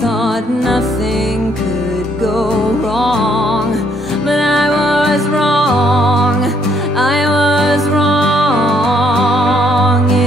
thought nothing could go wrong, but I was wrong. I was wrong.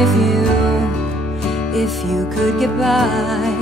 If you, if you could get by,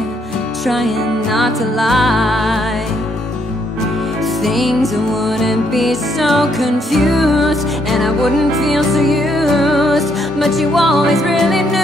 trying not to lie, things wouldn't be so confused, and I wouldn't feel so used. But you always really knew.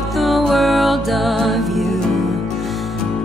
Thought the world of you.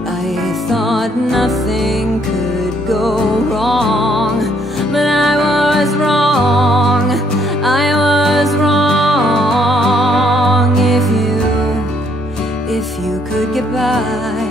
I thought nothing could go wrong, but I was wrong. I was wrong. If you, if you could get by,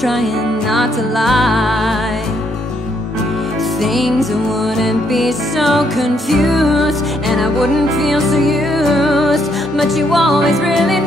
trying not to lie things wouldn't be so confused and I wouldn't feel so used but you always really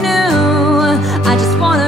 I just wanna